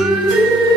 Música